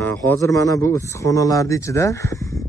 Э, hozir mana bu issiqxonalarni ichida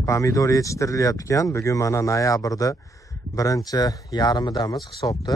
pomidor yetishtirilyapti ekan bugun mana noyabrda birinchi yarmidamiz hisobda.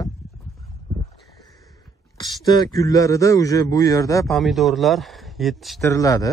Qishda kunlarida уже bu yerda pomidorlar yetishtiriladi.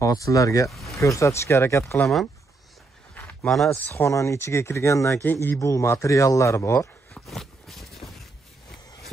Hozir sizlarga ko'rsatishga harakat qilaman. Mana issiqxonani ichiga kirgandan keyin ibul materiallar bor.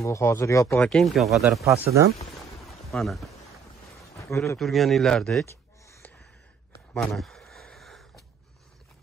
Bu hozir yopiq ekan imkon qadar pastidan mana ko'rib turganinglardek mana.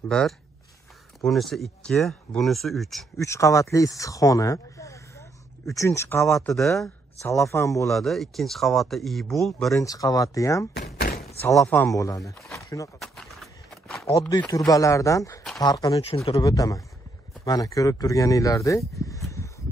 Bir. Bunisi ikki bunisi uch. Uch qavatli issiqxona. Uchinchi qavatida salafan bo'ladi ikkinchi qavatda ibul birinchi qavati ham salafan bo'ladi. Shunaqa. Oddiy turbalardan farqini tushuntirib o'taman. Mana ko'rib turganinglardek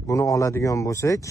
buni oladigan bo'lsak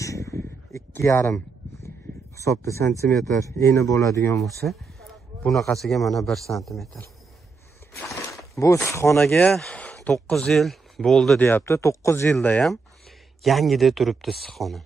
ikki yarim hisobda santimetr eni bo'ladigan bo'lsa bunaqasiga mana bir santimetr. Bu issiqxonaga to'qqiz yil bo'ldi deyapti. To'qqiz yilda ham yangidek turibdi issiqxona.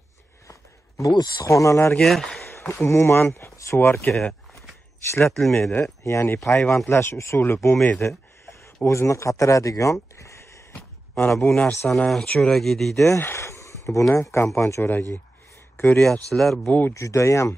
Bu issiqxonalarga umuman suvarka ishlatilmaydi ya'ni payvandlash usuli bo'lmaydi. O'zini qatiradigan mana bu narsani cho'ragi deydi. Buni kompan cho'ragi. Ko'ryapsizlar bu judayam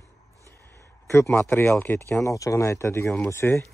ko'p material ketgan ochig'ini aytadigan bo'lsak.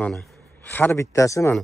Mana har bittasi mana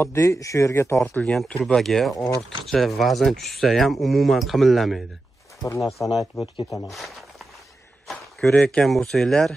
oddiy shu yerga tortilgan turbaga ortiqcha vazn tushsa ham umuman qimillamaydi bir narsani aytib o'tib ketaman. Ko'rayotgan bo'lsanglar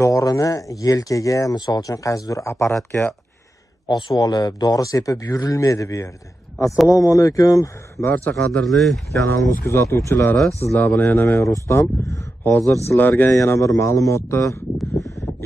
dorini yelkaga misol uchun qaysidir apparatga osib olib dori sepib yurilmaydi bu yerda. Assalomu alaykum. Barcha qadrli kanalimiz kuzatuvchilari sizlar bilan yana men rustam. Hozir sizlarga yana bir ma'lumotni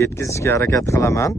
yetkazishga harakat qilaman.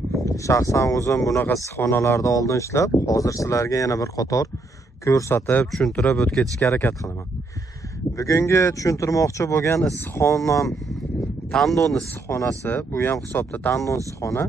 Shaxsan o'zim bunaqa issiqxonalarda oldin ishlab hozir sizlarga yana bir qator ko'rsatib tushuntirib o'tib ketishga harakat qilaman. Bugungi tushuntirmoqchi bo'lgan issiqxonam tandon issiqxonasi bu ham hisobda tandon issiqxona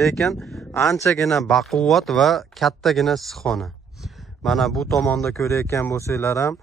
lekin anchagina baquvvat va kattagina issiqxona. Mana bu tomonda ko'rayotgan bo'lsanglar ham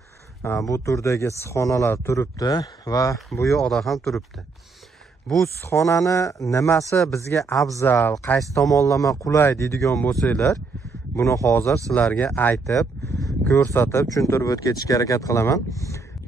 bu turdagi issiqxonalar turibdi va bu yoqda ham turibdi. Bu issiqxonani nimasi bizga afzal qaysi tomonlama qulay deydigan bo'lsanglar buni hozir sizlarga aytib ko'rsatib tushuntirib o'tib ketishga harakat qilaman.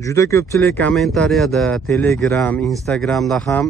Juda ko'pchilik kommentariyada telegram instagramda ham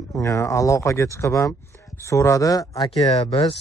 aloqaga chiqib ham so'radi aka biz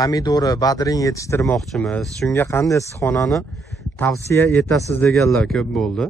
pomidori badrin yetishtirmoqchimiz. Shunga qanday issiqxonani tavsiya etasiz deganlar ko'p bo'ldi.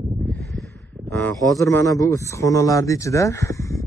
Hozir mana bu issiqxonalarni ichida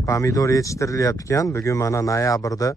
pomidor yetishtirilyapti ekan bugun mana noyabrda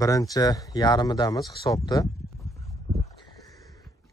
birinchi yarmidamiz hisobda.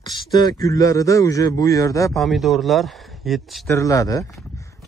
Qishda kunlarida уже bu yerda pomidorlar yetishtiriladi.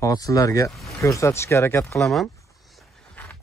Hozir sizlarga ko'rsatishga harakat qilaman.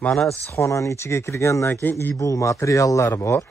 Mana issiqxonani ichiga kirgandan keyin ibul materiallar bor.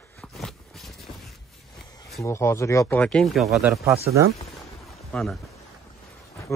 Bu hozir yopiq ekan imkon qadar pastidan mana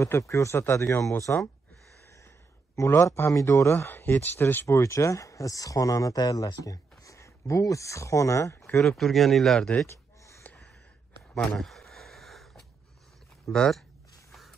o'tib ko'rsatadigan bo'lsam bular pomidori yetishtirish bo'yicha issiqxonani tayyorlashgan. Bu issiqxona ko'rib turganinglardek mana bir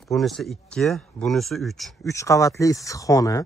bunisi ikki bunisi uch. Uch qavatli issiqxona.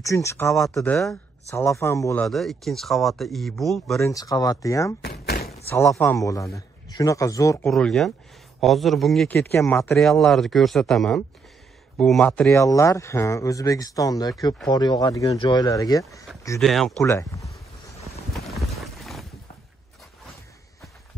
Uchinchi qavatida salafan bo'ladi ikkinchi qavatda ibul birinchi qavati ham salafan bo'ladi. Shunaqa zo'r qurilgan. Hozir bunga ketgan materiallarni ko'rsataman. Bu materiallar o'zbekistonda ko'p qor yog'adigan joylariga judayam qulay.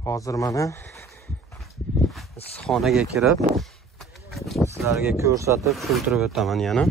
Hozir mana issiqxonaga kirib sizlarga ko'rsatib tushuntirib o'taman yana.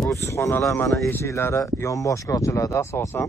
Bu issiqxonalar mana eshiklari yonboshga ochiladi asosan.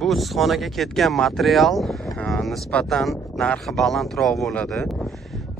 Bu issiqxonaga ketgan material e, nisbatan narxi balandroq bo'ladi.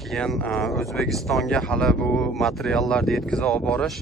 Keyin e, o'zbekistonga hali bu materiallarni yetkazib olib borish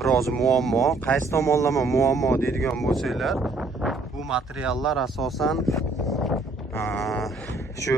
biroz muammo. Qaysi tomonlama muammo deydigan bo'lsanglar bu materiallar asosan e, shu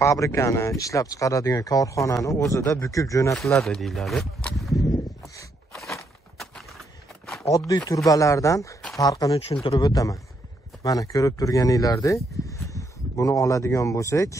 fabrikani ishlab chiqaradigan korxonani o'zida bukib jo'natiladi deyiladi. Oddiy turbalardan farqini tushuntirib o'taman. Mana ko'rib turganinglardek buni oladigan bo'lsak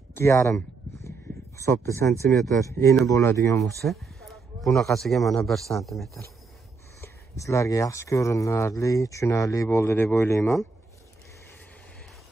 ikki yarim hisobda santimetr eni bo'ladigan bo'lsa bunaqasiga mana bir santimetr sizlarga yaxshi ko'rinarli tushunarli bo'ldi deb o'ylayman.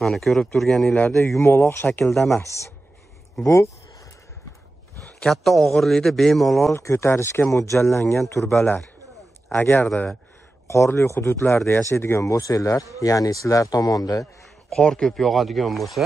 Mana ko'rib turganinglardek yumaloq shaklda emas. Bu katta og'irlikni bemalol ko'tarishga mo'ljallangan turbalar. Agarda qorli hududlarda yashaydigan bo'lsanglar ya'ni sizlar tomonda qor ko'p yog'adigan bo'lsa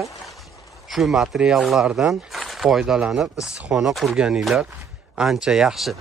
shu materiallardan foydalanib issiqxona qurganinglar ancha yaxshi.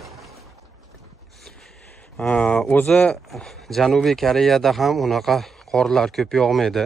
O'zi janubiy koreyada ham unaqa qorlar ko'p yog'maydi.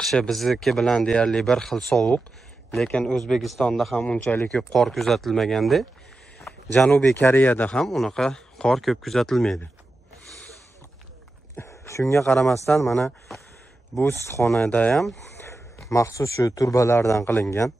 Qishi bizniki bilan deyarli bir xil sovuq lekin o'zbekistonda ham unchalik ko'p qor kuzatilmaganda janubiy koreyada ham unaqa qor ko'p kuzatilmaydi. Shunga qaramasdan mana bu issiqxonada ham maxsus shu turbalardan qilingan.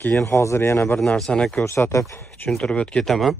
Keyin hozir yana bir narsani ko'rsatib tushuntirib o'tib ketaman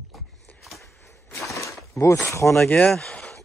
bu issiqxonaga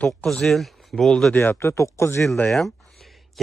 to'qqiz yil bo'ldi deyapti. To'qqiz yilda ham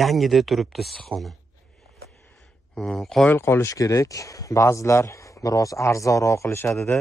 yangidek turibdi issiqxona hmm, qoyil qolish kerak. Ba'zilar biroz arzonroq qilishadida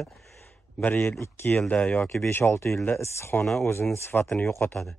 bir yil ikki yilda yoki besh olti yilda issiqxona o'zini sifatini yo'qotadi.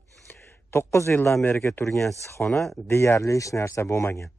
To'qqiz yildan beri turgan issiqxona deyarli hech narsa bo'lmagan.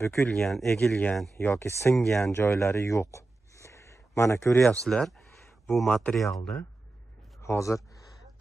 Bukilgan egilgan yoki singan joylari yo'q. Mana ko'ryapsizlar bu materialni hozir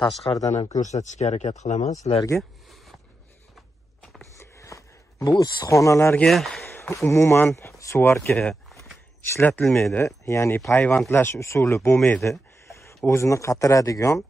tashqaridan ham ko'rsatishga harakat qilaman sizlarga. Bu issiqxonalarga umuman suvarka ishlatilmaydi ya'ni payvandlash usuli bo'lmaydi. O'zini qatiradigan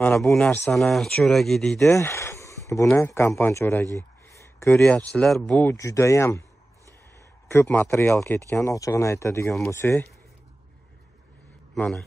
mana bu narsani cho'ragi deydi. Buni kompan cho'ragi. Ko'ryapsizlar bu judayam ko'p material ketgan ochig'ini aytadigan bo'lsak. Mana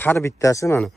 har bittasi mana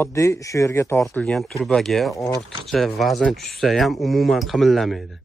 oddiy shu yerga tortilgan turbaga ortiqcha vazn tushsa ham umuman qimillamaydi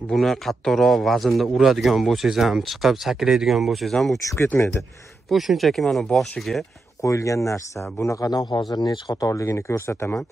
buni qattiqroq vaznda uradigan bo'lsangiz ham chiqib sakraydigan bo'lsangiz ham u tushib ketmaydi. Bu shunchaki mana boshiga qo'yilgan narsa. Bunaqadan hozir necha qatorligini ko'rsataman.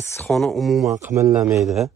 Issiqxona umuman qimillamaydi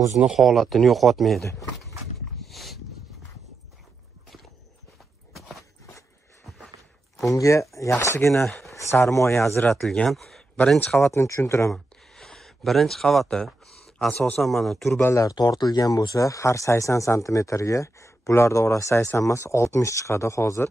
o'zini holatini yo'qotmaydi. Bunga yaxshigina sarmoya ajratilgan. Birinchi qavatni tushuntiraman. Birinchi qavati asosan mana turbalar tortilgan bo'lsa har 80 santimetrga bularni orasi 80 emas 60 chiqadi hozir.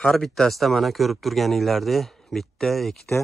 Har bittasida mana ko'rib turganinglardek bitta ikkita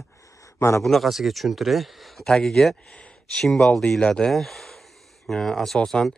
mana bunaqasiga tushuntiray tagiga shimbal deyiladi. Asosan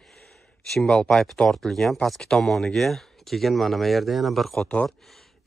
shimbal paypi tortilgan pastki tomoniga keyin mana bu yerda yana bir qator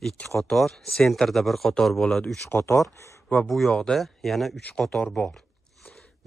ikki qator sentrda bir qator bo'ladi uch qator va bu yoqda yana uch qator bor.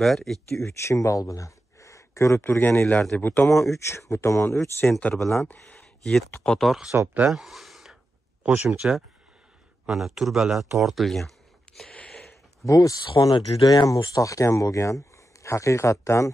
Bir ikki uch shimbal bilan. Ko'rib turganinglardek bu tomon uch bu tomon uch sentr bilan yetti qator hisobda qo'shimcha mana turbalar tortilgan. Bu issiqxona judayam mustahkam bo'lgan. Haqiqatdan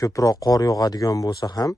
ko'proq qor yog'adigan bo'lsa ham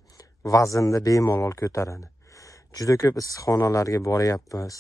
vaznni bemalol ko'taradi. Juda ko'p issiqxonalarga boryapmiz.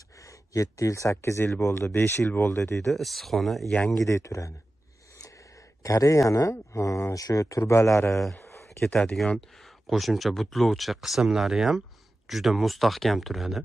Yetti yil sakkiz yil bo'ldi besh yil bo'ldi deydi issiqxona yangidek turadi. Koreyani shu turbalari ketadigan qo'shimcha butlovchi qismlari ham juda mustahkam turadi.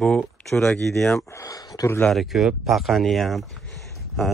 Bu cho'ragiyni ham turlari ko'p paqani ham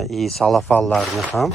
и salafallarni ham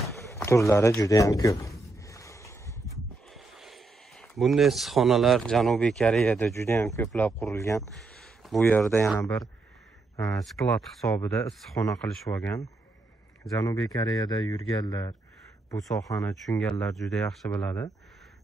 turlari juda yam ko'p. Bunday issiqxonalar janubiy koreyada juda yam ko'plab qurilgan. Bu yerda yana bir sklad hisobida issiqxona qilishib olgan. Janubiy koreyada yurganlar bu sohani tushunganlar juda yaxshi biladi.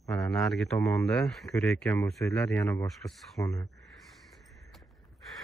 Mana narigi tomonda ko'rayotgan bo'lsanglar yana boshqa issiqxona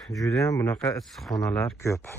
judayam bunaqa issiqxonalar ko'p.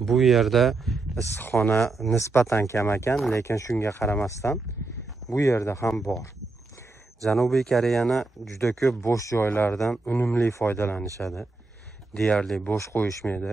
Bu yerda issiqxona nisbatan kam ekan lekin shunga qaramasdan bu yerda ham bor. Janubiy koreyani juda ko'p bo'sh joylardan unumli foydalanishadi. Deyarli bo'sh qo'yishmaydi.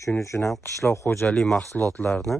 Shuning uchun ham qishloq xo'jalik mahsulotlarini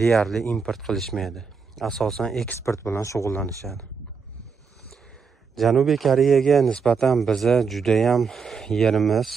deyarli import qilishmaydi. Asosan eksport bilan shug'ullanishadi. Janubiy koreyaga nisbatan biza judayam yerimiz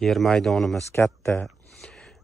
yer maydonimiz katta.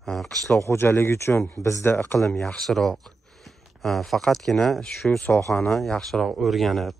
Qishloq xo'jaligi uchun bizda iqlim yaxshiroq. Faqatgina shu sohani yaxshiroq o'rganib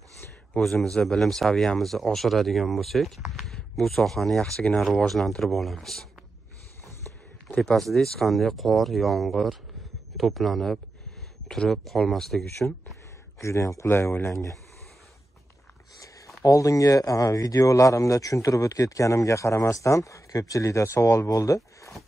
o'zimizni bilim saviyamizni oshiradigan bo'lsak bu sohani yaxshigina rivojlantirib olamiz. Tepasida hech qanday qor yomg'ir to'planib turib qolmasligi uchun juda ham qulay o'ylangan. Oldingi e, videolarimda tushuntirib o'tib ketganimga qaramasdan ko'pchilikda savol bo'ldi.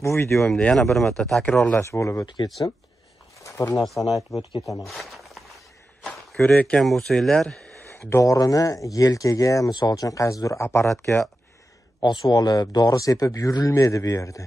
Bu videomda yana bir marta takrorlash bo'lib o'tib ketsin bir narsani aytib o'tib ketaman ko'rayotgan bo'lsanglar dorini yelkaga misol uchun qaysidir apparatga osib olib dori sepib yurilmaydi bu yerda.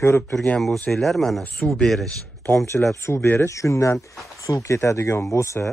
Ko'rib turgan bo'lsanglar mana suv berish tomchilab suv berish shundan suv ketadigan bo'lsa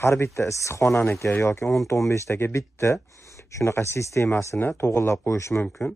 har bitta issiqxonaniki yoki o'nta o'n beshtaga bitta shunaqa sistemasini to'g'irlab qo'yish mumkin.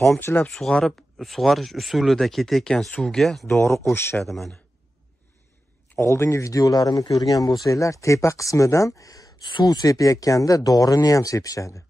Tomchilab sug'arib sug'arish usulida ketayotgan suvga dori qo'shishadi mana. Oldingi videolarimni ko'rgan bo'lsanglar tepa qismidan suv sepayotganda dorini ham sepishadi.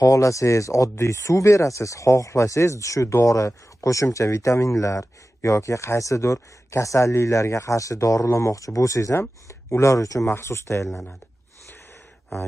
Xohlasangiz oddiy suv berasiz xohlasangiz shu dori qo'shimcha vitaminlar yoki qaysidir kasalliklarga qarshi dorilamoqchi bo'lsangiz ham ular uchun maxsus tayyorlanadi.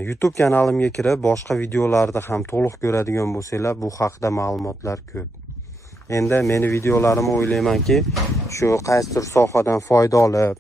Youtube kanalimga kirib boshqa videolarni ham to'liq ko'radigan bo'lsanglar bu haqida ma'lumotlar ko'p. Endi meni videolarimni o'ylaymanki shu qaysidir sohadan foyda olib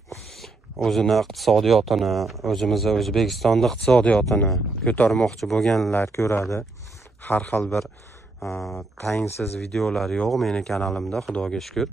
o'zini iqtisodiyotini o'zimizni o'zbekistonni iqtisodiyotini ko'tarmoqchi bo'lganlar ko'radi. Har xil bir tayinsiz videolar yo'q meni kanalimda xudoga shukur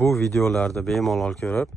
bu videolarni bemalol ko'rib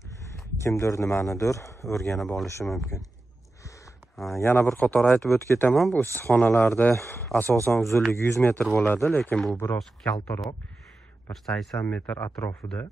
kimdir nimanidir o'rganib olishi mumkin. Yana bir qator aytib o'tib ketaman bu issiqxonalarda asosan uzunligi 100 metr bo'ladi lekin bu biroz kaltaroq bir 80 metr atrofida.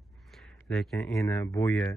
Lekin eni bo'yi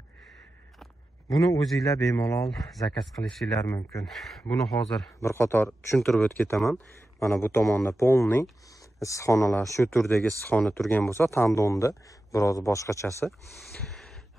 buni o'zinglar bemalol zakaz qilishinglar mumkin. Buni hozir bir qator tushuntirib o'tib ketaman. Mana bu tomonda полный issiqxonalar shu turdagi issiqxona turgan bo'lsa tandonda biroz boshqachasi.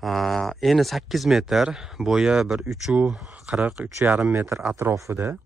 Eni 8 metr bo'yi bir 340 3,5 metr atrofida.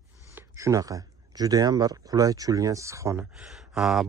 Shunaqa. Judayam bir qulay tushilgan issiqxona.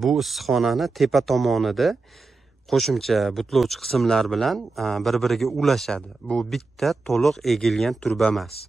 Bu issiqxonani tepa tomonida qo'shimcha butlovchi qismlar bilan bir biriga ulashadi. Bu bitta to'liq egilgan turba emas.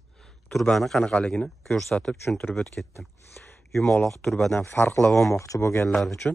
Turbani qanaqaligini ko'rsatib tushuntirib o'tib ketdim. Yumaloq turbadan farqlab olmoqchi bo'lganlar uchun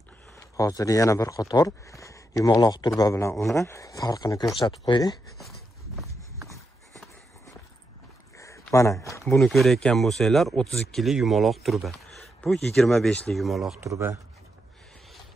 hozir yana bir qator yumaloq turba bilan uni farqini ko'rsatib qo'yay mana buni ko'rayotgan bo'lsanglar 32 li yumaloq turba. Bu 25 li yumaloq turba.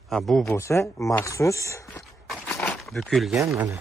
Ha bu bo'lsa maxsus bukilgan mana.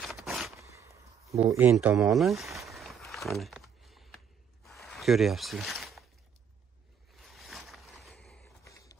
Bu en tomoni mana. Ko'ryapsizlar.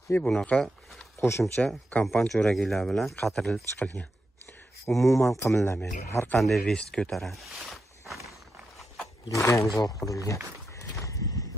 И bunaqa qo'shimcha kompan jo'ragilar bilan qatirilib chiqilgan. Umuman qimillamaydi har qanday vest ko'taradi. Judayam zo'r qurilgan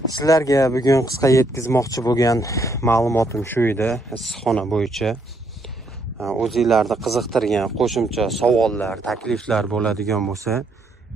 sizlarga bugun qisqa yetkazmoqchi bo'lgan ma'lumotim shu edi. Issiqxona bo'yicha e, o'zinglarni qiziqtirgan qo'shimcha savollar takliflar bo'ladigan bo'lsa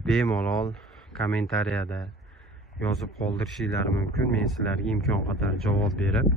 bemalol kommentariyada yozib qoldirishinglar mumkin. Men sizlarga imkon qadar javob berib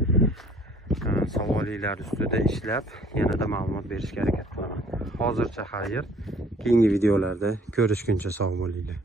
Э, savolinglar ustida ishlab yanada ma'lumot berishga harakat qilaman. Hozircha xayr keyingi videolarda ko'rishguncha sog' bo'linglar.